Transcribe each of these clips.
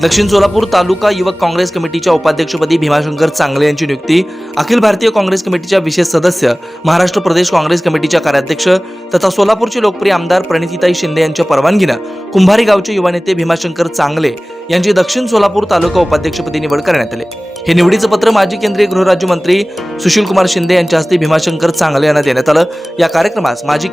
दक्षिण सोलापूर तालुका युवक काँग्रेस कमिटीच्या उपाध्यक्षपदी भीमाशंकर चांगले यांची नियुक्ती अखिल भारतीय काँग्रेस कमिटीच्या विशेष सदस्य महाराष्ट्र प्रदेश काँग्रेस कमिटीच्या कार्याध्यक्ष तथा सोलापूरचे लोकप्रिय आमदार प्रणितीताई शिंदे यांच्या परवानगीनं कुंभारी गावचे युवा नेते भीमाशंकर चांगले यांची दक्षिण सोलापूर तालुका उपाध्यक्षपदी निवड करण्यात आली. हे निवडीचं पत्र माजी केंद्रीय गृहराज्यमंत्री सुशीलकुमार शिंदे यांच्या हस्ते भीमाशंकर चांगले यांना देण्यात आलं. या कार्यक्रमास माजी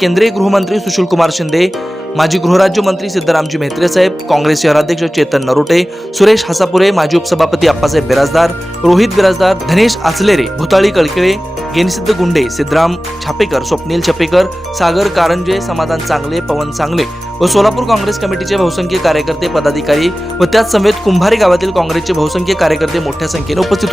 केंद्रीय गृहमंत्री सुशीलकुमार शिंदे माजी गृहराज्यमंत्री सिद्धरामजी म्हेत्रे साहेब काँग्रेस शहराध्यक्ष चेतन नरोटे सुरेश हसापुरे माजी उपसभापती अप्पासाहेब बिराजदार रोहित बिराजदार धनेश आचलेरे भूताळी कळकिळे गेनसिद्ध गुंडे सिद्धराम छापेकर स्वप्नील छपेकर सागर कारंजे समाधान चांगले पवन चांगले व सोलापूर काँग्रेस कमिटीचे बहुसंख्य कार्यकर्ते पदाधिकारी व त्याच समेत कुंभारी गावातील काँग्रेसचे बहुसंख्य कार्यकर्ते मोठ्या संख्येने उपस्थित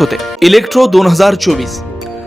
होते. इलेक्ट्रो दोन हजार चोवीस.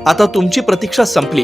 आता तुमची प्रतीक्षा संपली.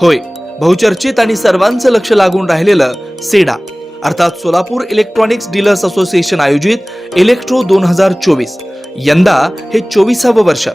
होय बहुचर्चित आणि सर्वांचं लक्ष लागून राहिलेलं सेडा अर्थात सोलापूर इलेक्ट्रॉनिक्स डीलर्स असोसिएशन आयोजित इलेक्ट्रो दोन हजार चोवीस. यंदा हे चोवीसावं वर्ष.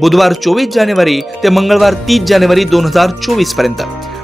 बुधवार चोवीस जानेवारी ते मंगळवार तीस जानेवारी दोन हजार चोवीसपर्यंत.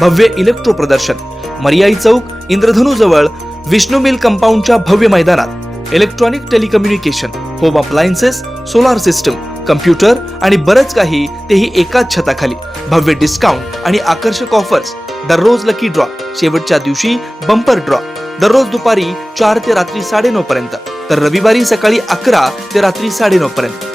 भव्य इलेक्ट्रो प्रदर्शन. मर्याई चौक इंद्रधनू जवळ विष्णू मिल कंपाऊंडच्या भव्य मैदानात. Electronic telecommunication home appliances solar system computer आणि बरंच काही तेही एकाच छताखाली. भव्य डिस्काउंट आणि आकर्षक ऑफर्स दररोज लकी ड्रॉ शेवटच्या दिवशी बंपर ड्रॉ दररोज दुपारी चार ते रात्री साडेनऊ पर्यंत. तर रविवारी सकाळी अकरा ते रात्री साडेनऊ पर्यंत.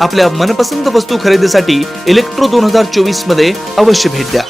आपल्या मनपसंत वस्तू खरेदीसाठी इलेक्ट्रो दोन हजार चोवीसमध्ये अवश्य भेट द्या.